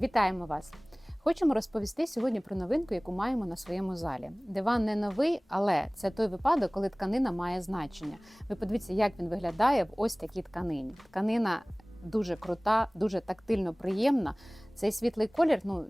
Вітаємо вас! Хочемо розповісти сьогодні про новинку, яку маємо на своєму залі. Диван не новий, але це той випадок, коли тканина має значення. Ви подивіться, як він виглядає в ось такій тканині. Тканина дуже крута, дуже тактильно приємна. Цей світлий колір, ну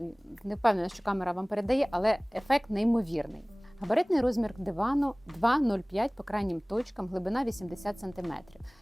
не впевнена, що камера вам передає, але ефект неймовірний. Габаритний розмір дивану 2,05 по крайнім точкам, глибина 80 см.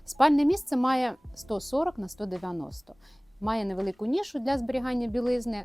Спальне місце має 140 на 190 Має невелику нішу для зберігання білизни,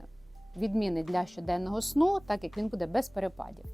відміни для щоденного сну, так як він буде без перепадів.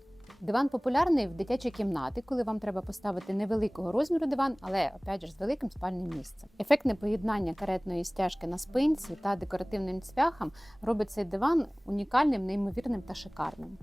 Диван популярний в дитячій кімнаті, коли вам треба поставити невеликого розміру диван, але опять же з великим спальним місцем. Ефектне поєднання каретної стяжки на спинці та декоративним цвяхам робить цей диван унікальним, неймовірним та шикарним.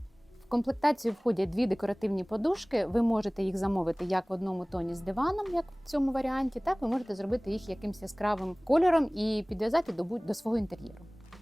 В комплектацію входять дві декоративні подушки. Ви можете їх замовити як в одному тоні з диваном, як в цьому варіанті, так ви можете зробити їх якимсь яскравим кольором і підв'язати до, свого інтер'єру.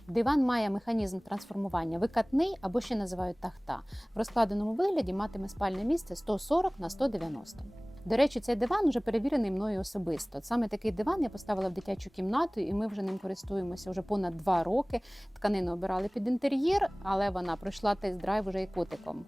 Диван має механізм трансформування викатний або ще називають тахта. В розкладеному вигляді матиме спальне місце 140 на 190. До речі, цей диван вже перевірений мною особисто. Саме такий диван я поставила в дитячу кімнату, і ми вже ним користуємося вже понад два роки. Тканину обирали під інтер'єр, але вона пройшла тест-драйв уже і котиком.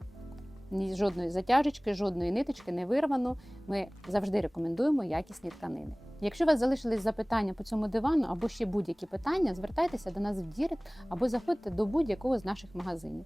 Ні жодної затяжечки, жодної ниточки не вирвано. Ми завжди рекомендуємо якісні тканини. Якщо у вас залишились запитання по цьому дивану або ще будь-які питання, звертайтеся до нас в Дірект або заходьте до будь-якого з наших магазинів.